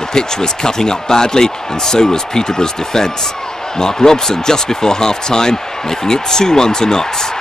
The pitch was cutting up badly, and so was Peterborough's defence. Mark Robson just before half-time, making it 2-1 to Notts.